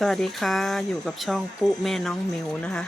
สวัสดีค่ะ อยู่กับช่องปุ๊แม่น้องหมิวนะคะ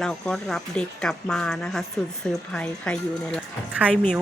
เราก็รับเด็กกลับมานะคะสุดเซอร์ไพรส์ใครอยู่ในละใครหมิว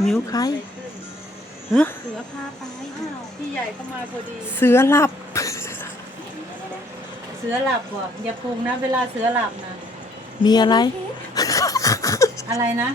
หมิวใครเฮ้เสือพาไปอ้าวพี่ใหญ่ก็มาพอดี เสือหลับ เสือหลับบ่อย่าปรุงนะ เวลาเสือหลับนะ มีอะไร อะไรนะ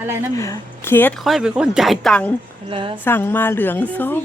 อะไรนะหมิวเคสค่อยเป็นคนจ่ายตังค์เหรอสั่งมาเหลืองส้ม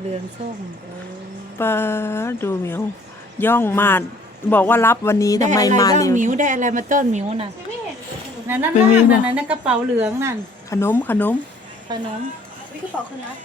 เหลืองส้มเออ ปดูหมิวย่องมาบอกว่ารับวันนี้ทำไมมาด้อะรเร็วหมิวได้อะไรมาต้นหมิวน่ะนั่นนั่นนั่นนั่นกระเป๋าเหลืองนั่น ขนมขนม ขนมกระเป๋าคือนัด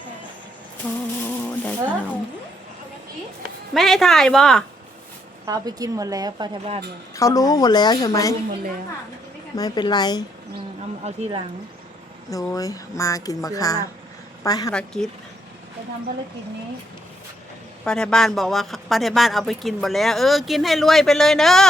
โอ้ได้ขนมไม่ให้ถ่ายบ่เขาไปกินหมดแล้วป้าแถวบ้านเนี่ยเขารู้หมดแล้วใช่ไหมรู้หมดแล้วไม่เป็นไรอืมเอาเอาที่หลังโดยมากินมะขาไปภารกิจไปทำภารกิจนี้ ป้าไทยบ้านบอกว่าป้าไทยบ้านเอาไปกินหมดแล้ว เออ กินให้รวยไปเลยเนอะ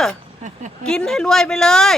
กินให้รวยไปเลย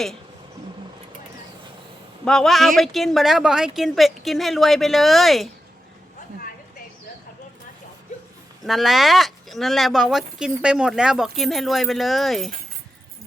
บอกว่าเอาไปกินหมดแล้ว บอกให้กินไปกินให้รวยไปเลย นั่นแหละนั่นแหละบอกว่ากินไปหมดแล้ว บอกกินให้รวยไปเลย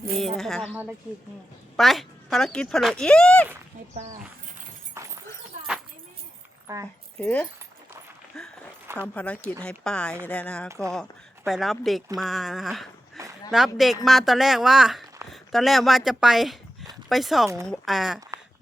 นี่นะเราคะจทำภารกิจนี่ไปภารกิจเพลออีกให้ป้าไปถือ ทำภารกิจให้ป้ายแล้วนะคะ ก็ไปรับเด็กมานะคะ รับเด็กมาตอนแรกว่า ตอนแรกว่าจะไปไปส่องอ่า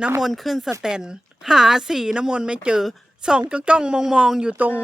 น้ำมนต์ขึ้นสแตน หาสีน้ำมนต์ไม่เจอส่องจ้องจ้องมองมองๆอยู่ตรง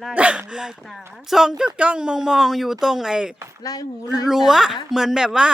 ไล่หูไล่ตาส่องจ้องจ้องมองมองๆอยู่ตรงไอ้ไล่หูไล่ตารั้วเหมือนแบบว่า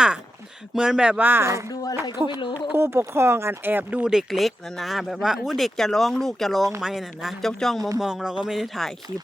เหมือนแบบว่าจอบดูอะไรก็ไม่รู้ ผู้ปกครองอันแอบดูเด็กเล็กนะนะแบบว่าอู้เด็กจะร้องลูกจะร้องไหมน่ะนะจ้องจ้องมองมองๆเราก็ไม่ได้ถ่ายคลิป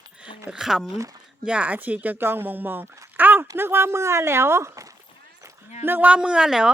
ขำอย่าอาชีจ้องจ้องมองมองๆเอ้านึกว่าเมื่อแล้ว นึกว่าเมื่อแล้ว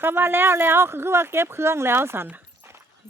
ก็ว่าแล้วแล้วคือว่าเก็บเครื่องแล้วสัน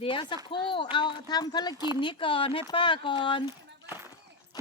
เดี๋ยวสักครู่เอาทำภารกิจนี้ก่อนให้ป้าก่อนเ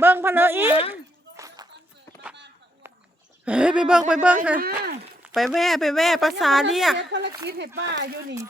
บิ้งพะเลยอีกเฮ้ยไปเบิ้งไปเบิ้งค่ะไปแว่ไปแว่ภาษาเรียกเดี๋วภารกิจให้ป้าอยู่นี่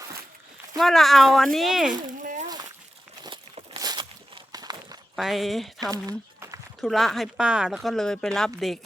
ว่าเราเอาอันนี้ถึงแล้วไปทำธุระให้ป้าแล้วก็เลยไปรับเด็ก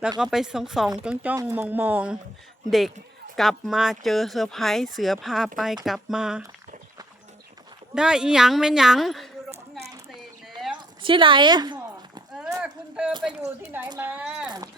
แล้วก็ไปส่องส่องจ้องจ้องมองมองๆเด็กกลับมาเจอเซอร์ไพรส์เสือพาไปกลับมา ได้อีหยังแม่นหยังงานเพลงแล้วสิไหนเออคุณเธอไปอยู่ที่ไหนมา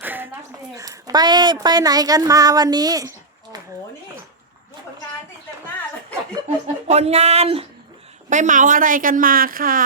เธอนักเด็กไปไปไหนกันมาวันนี้ โอ้โหนี่ดูผลงานที่เต็มหน้าเลยผลงานไปเหมาอะไรกันมาคะ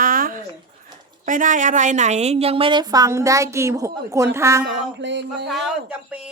ไปได้อะไรไหนยังไม่ได้ฟังได้กี่คนทางร้องเพลงมะพร้าวจำปี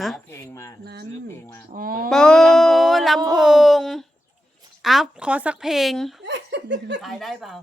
ฮะหาเพลงมาซื้อเพลงมาอ๋อโปลำโพงอัพขอสักเพลง ถ่ายได้เปล่า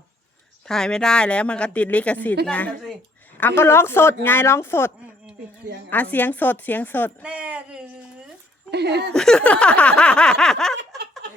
ถ่ายไม่ได้แล้วมันก็ติดลิขสิทธิ์ไงนั่นน่ะสิ เอาก็ร้องสดไงร้องสดปิดเสียงอะเสียงสดเสียงสด แน่หรือ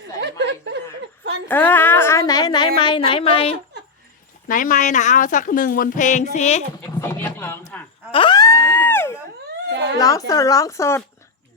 ใส่ไม้นะเออเอาเอาไหนไหนไม่ไหนไม่ไหนไม่นะเอาสักหนึ่งบนเพลงสิเอฟซีเรียกร้องค่ะ เอ้ยร้องสดร้องสด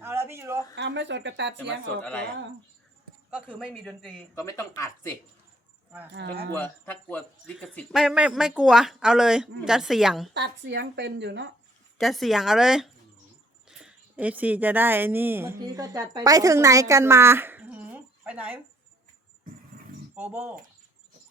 เอาแล้วพี่ยูโรเอาไม่สดกระตัดจะเสียมางสดอะไรอะก็คือไม่มีดนตรี ก็ไม่ต้องอัดสิอะ ถ้ากลัวถ้ากลัวลิขสิทธิ์ไม่ไม่ไม่กลัว เอาเลย จะเสียง ตัดเสียงเป็นอยู่เนาะจะเสียงเอาเลยเอฟซีจะได้ไอ้นี่ เมื่อกี้ก็จัดไปไปถึงไหนกันมา อื้อหือไปไหนโอโบ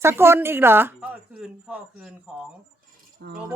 สกลอีกเหรอพ่อคืนพ่อคืนของอ๋อโรโบ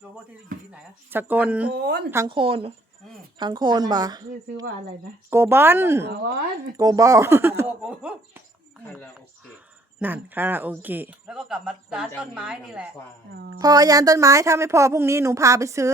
โรโบที่อยู่ที่ไหนอะสกลโอนทั้งโคนอืมทั้งโคนบ่าชื่อซื้อว่าอะไรนะโกบอลโอ้ยโกบอลโอ้โหคาราโอเกะ นั่นคาราโอเกะแล้วก็กลับมาร้านต้นไม้นี่แหละควายอ๋อพอยานต้นไม้ถ้าไม่พอพรุ่งนี้หนูพาไปซื้อ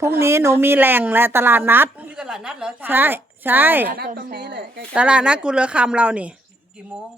พรุ่งนี้หนูมีแหล่งและตลาดนัด พรุ่งนี้ตลาดนัดเหรอเช้าใช่ ใช่นัดตรงนี้แหละใกล้ๆตลาดนัดกุลคำเรานี่กี่โมง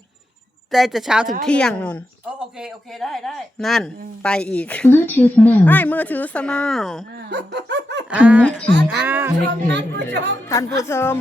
ได้จะเช้าถึงเที่ยงนุ่นโอ้โอเคโอเคได้ได้นั่น ไปอีก Bluetooth ไอ้ mode. มือถือสมาวอ้าวอ่า Connected. อ่าท่านผู้ชม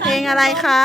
เพลงอะไรคะ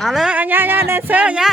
เอาเลยอันยายาแดนเซอร์ยะ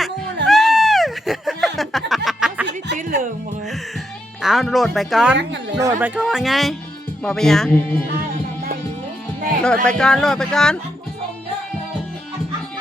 เอาสิพี่ติ้นเหลืองหมดเลยเอาโหลดไปก่อนโหลดไปก่อนไงบอกไปยังโหลดไปก่อนโหลดไปก่อน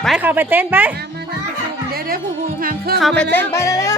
ไปเข้าไปเต้นไปมามาท่านผู้ชมเดี๋ยวเดี๋ยวผู้ผู้ทางเครื่องเข้าไปเต้นไปแล้วเร็ว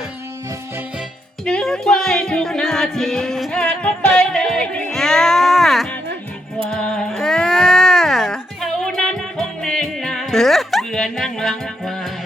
ทีหากก็ไปได้ดีอ่าควายเออเท่านั้นคงเน่งนานเฮ้ยเบื่ อนั่งหลังควาย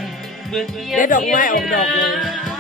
เบื่อเกี่ยวเดี๋ยวดอกไม้ออกดอกเลย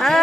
อ่า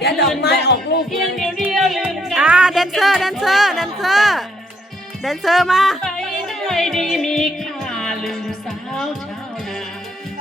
เดี๋ยวดอกไม้ออกลูก เพียงเดียวเดียวลืมกันอ่าแดนเซอร์แดนเซอร์แดนเซอร์แดนเซอร์มา ไปได้ดีมีค่าลืมสาวชาวนา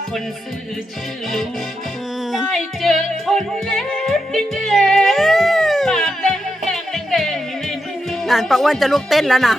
คนซื่อชื่อลุงอืม ได้เจอคนเล็บแดงๆปากแดงแก้มแดงๆในทุ่งลุงงานป้าอ้วนจะลุกเต้นแล้วนะ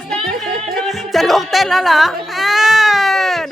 จะลุกเต้นแล้วเหรออ้าว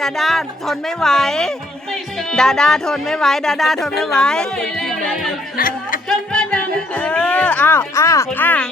ดาดาทนไม่ไหว ดาดาทนไม่ไหว ดาดาทนไม่ไหว เออ อ้าวอ้าวอ้าว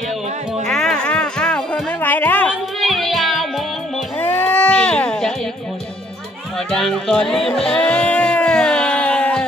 อ้าวอ้าวอ้าวทนไม่ไหวแล้วให้ยาวมองหมดเอดีอใจคนพอดังก็ลืมเอแล้ว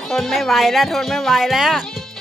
อ ทนไม่ไหวแล้ว ทนไม่ไหวแล้ว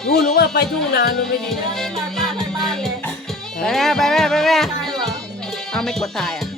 รู้รู้ว่าไปทุ่งนามันไม่ดีนะ ไปแม่ไปแม่ไปแม่เอาไม่กดถ่ายอะ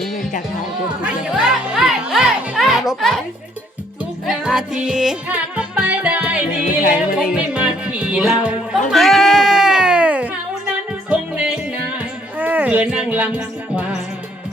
ถึงเป็นจากทางคนเอาลบไปนาทีหากก็ไปได้ดีแล้วคงไม่มาขี่เราเออเท่านั้นคงเน่นายเบื่อนั่งลังควาย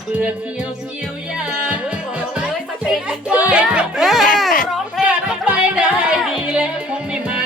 เบื่อเกี่ยวเกี่ยวยาเออร้องเพลงก็ไปได้ดีแล้วคงไม่มา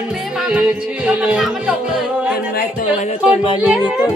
คนซื่อชื่อลุงต้นไม้ต้นอะไรต้นไม้ดีนี่ต้น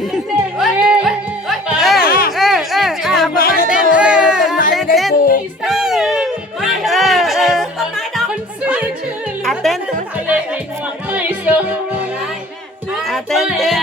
เออเออเออเออเอาไปเต้นเออเต้นเต้นเออเออคนซื่อชื่อลุงเอาเต้นก็เลยไม่ห่วงไม่สนเอาเต้นเต้น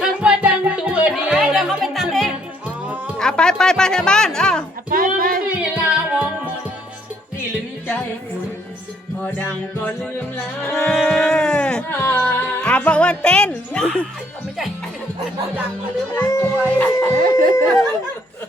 คำว่าดังตัวเดียวเดี๋ยวเขาไปตัดเองเอาไปไปไปทางบ้านเอาไป ดังก็ลืมแล้วเออเอาป้าอ้วนเต้น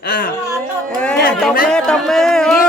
อ้าวเออตบมือตบมือโอ้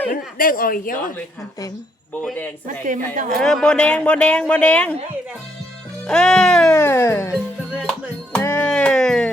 ยมันเด้งออกอีกแล้วต้องเลยค่ะเต็ม โบแดงแสดงใจ เออโบแดงโบแดงโบแดง เออ เออ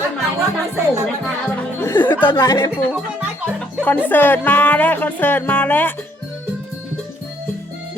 ต้นไม้ไม่ปลูกคอนเสิร์ตมาแล้วคอนเสิร์ตมาแล้วโ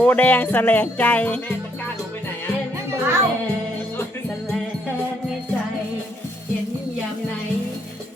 บแดงแสลงใจ แม่ตะกร้าหนูไปไหนอะสแลในใจเห็นยามไหน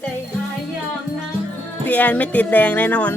ใจหายยามนั้นพี่แอนไม่ติดแดงแน่นอน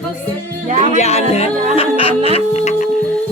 เขาซื้อวิญญาณเลย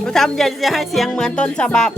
หนูทำอยากจะให้เสียงเหมือนต้นฉบับ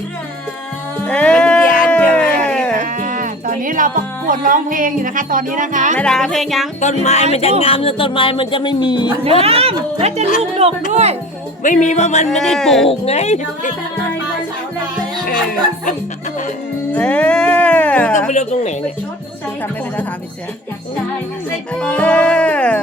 เออตอน นี้เราประกวดร้องเพลงอยู่นะคะ ตอนนี้นะคะไม่ได้เพลงยังต้นไม้มันจะงามแต่ต้นไม้มันจะไม่มีงามและจะลูกดกด้วย ไม่มีเพราะมันไม่ได้ปลูกไงเออต้องไปเลือกตรงไหนเนี่ยทำไม่เป็นตาถามพี่เสียใจใส่ปเออ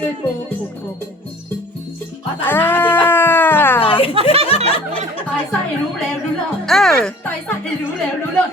ด้วยปูปูปูเออตายใส่รู้แล้วรู้แล้วเออตายใส่รู้แล้วรู้แล้ว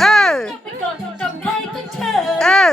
เออไปก่อนกับใครก็เชิญเออ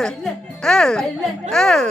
เออไปเลยเออ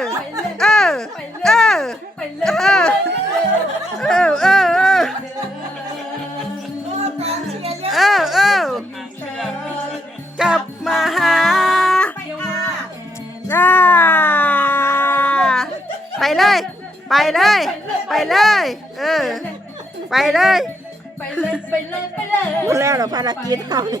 ไปเลยไปเลเอยอเออเออเออเออไปเลยเออเออเออเออเออเออกลับมาหาอ่าไปเลยไปเลยไปเลยเออไปเลยไปเลยไปเลยไปเลยพูดแล้วเหรอภารกิจเขานี่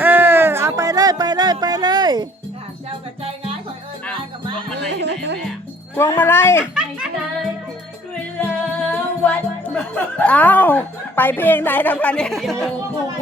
เออเอาไปเลยไปเลยไปเลยเจ้ากระจายง่ายคอยเอิญอ้าวพวงมาลัยอยู่ไหนอะแม่พวงมาลัยไม่ได้เวลาวัดเอาไปเพลงไหนทำกันเนี่ยโอ้โห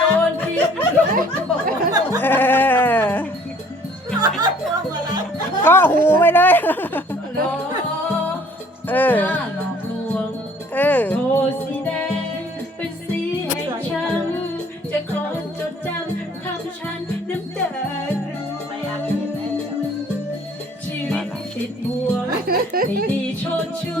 วงไม่ดีโชดช่ว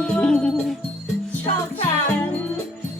งชอบฉัน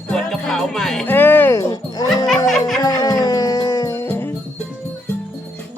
ปวดกระเป๋าใหม่ เออเออเออ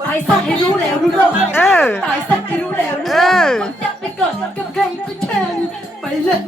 ตายสักให้รู้แล้วรู้แล้วเออ ตายสักให้รู้แล้วรู้เอแล้วอจะไปก่อนกับใครก็เชิญไปเลย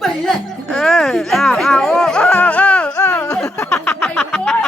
ไปเลยเอออ้าวอ้าวโอ้เออเออเออไปโอ๊ย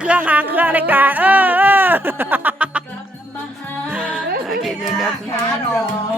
เครื่องหางเครื่องเลยกาเออเออ กลับมาหากินนี่ก็ขาดอก